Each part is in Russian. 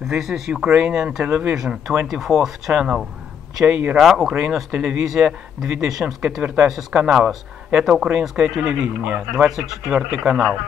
This is Ukrainian television, 24th channel. Čia yra Украinos телевизия, 24 каналас. Это украинское телевидение, 24 канал.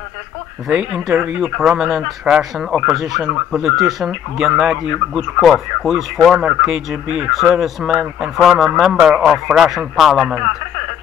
They interview prominent Russian opposition politician Gennady Gudkov, who is former KGB serviceman and former member of Russian parliament.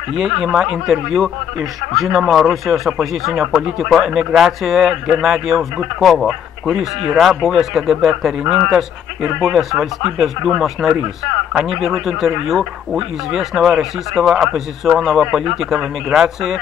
Jie ima interviu iš žinomo Rusijos opozicinio politiko emigracijoje Genadijaus Gudkovo, kuris yra buvęs КГБ karininkas ir buvęs valstybės думos нарис. Они берут интервью у известного российского оппозиционного политика в эмиграции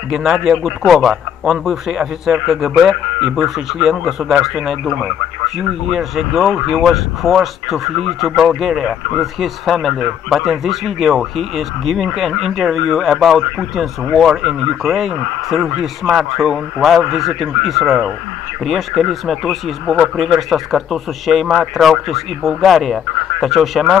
Геннадия Гудкова. Он бывший офицер КГБ и бывший член Государственной Думы. Few years ago he was forced to flee to Bulgaria with his family, but in this video he is giving an interview about Putin's war in Ukraine through his smartphone while visiting Israel. Prieš kelis metus jis buvo priverstas kartu su šeima trauktis į Bulgariją, tačiau šiame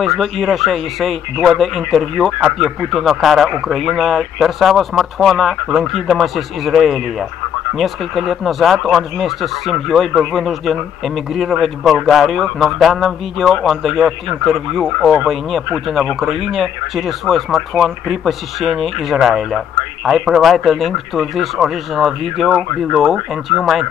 vaizdo įraše jisai duoda interviu apie Putino karą Ukrainoje per savo smartfoną, lankydamasis Израилия. Несколько лет назад он вместе с семьей был вынужден эмигрировать в Болгарию, но в данном видео он дает интервью о войне Путина в Украине через свой смартфон при посещении Израиля. I provide a link to this original video below and you might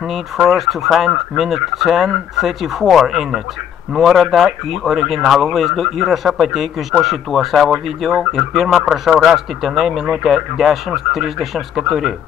need first to find minute 10.34 in it. Nuorodą į originalų vaizdo įrašą pateikiu po šituo savo video ir pirmą prašau расти tenai минутę 10.34.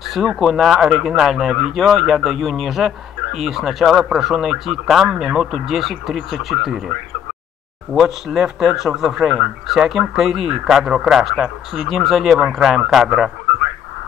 Ссылку на оригинальное видео я даю ниже и сначала прошу найти там минуту 10.34. Watch left edge of the frame. Всяким kairį kadro kraštą. Следим за левым краем кадра.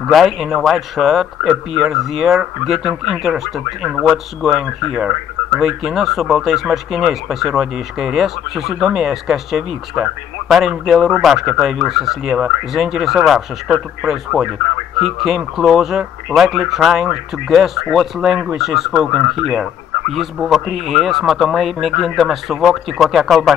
Guy in a white shirt appears there, getting interested in what's going here. Vaikinas su baltais marškiniais pasirodė iš kairės, susidomėjęs, kas čia vyksta. Парень в белой рубашке появился слева, заинтересовавшись, что тут происходит. He came closer, likely trying to guess what language is spoken here. Jis buvo priėjęs, matomai mėgindamas suvokti, kokią kalbą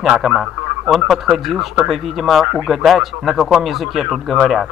šnekama. Он подходил, чтобы, видимо, угадать, на каком языке тут говорят.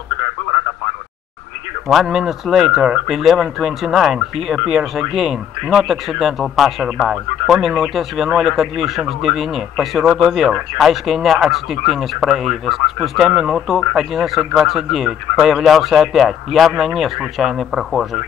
One minute later, 11.29, he appears again, not accidental passerby. Po minutės 11.29 pasirodo vėl, aiškiai ne atsitiktinis praeivis. Спустя минуту 11.29 появлялся опять, явно не случайный прохожий.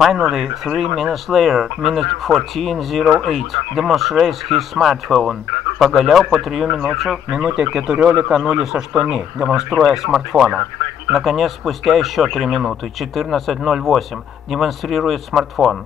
Finally, three minutes later, minute 14.08, demonstrates his smartphone. Pagaliau po 3 minučių, minutė 14.08, демонструя смартфона. Наконец, спустя еще 3 минуты, 14.08, демонстрирует смартфон.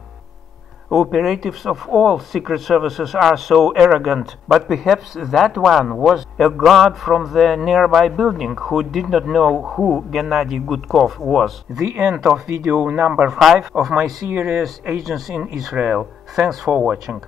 Operatives of all secret services are so arrogant, but perhaps that one was a guard from the nearby building who did not know who Gennady Gudkov was. The end of video number 5 of my series Agents in Israel. Thanks for watching.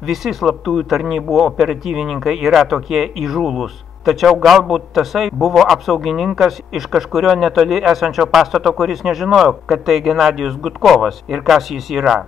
Visi slaptųjų tarnybų operatyvininkai yra tokie įžūlus. Tačiau galbūt tasai buvo apsaugininkas iš kažkurio netoli esančio pastato, kuris неžinojo, kad tai Геннадиус Гудковas ir kas jis yra.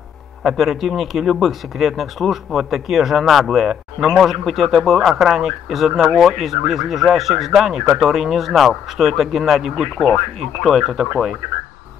Оперативники любых секретных служб вот такие же наглые. Но может быть это был охранник из одного из близлежащих зданий, который не знал, что это Геннадий Гудков и кто это такой.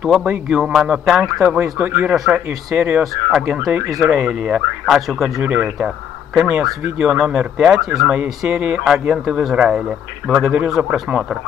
Tuo baigiu mano penktą vaizdo įrašą iš serijos Agentai Izraelyje. Ačiū, kad žiūrėjote. Конец видео номер 5 из моей серии «Агенты в Израиле». Благодарю за просмотр.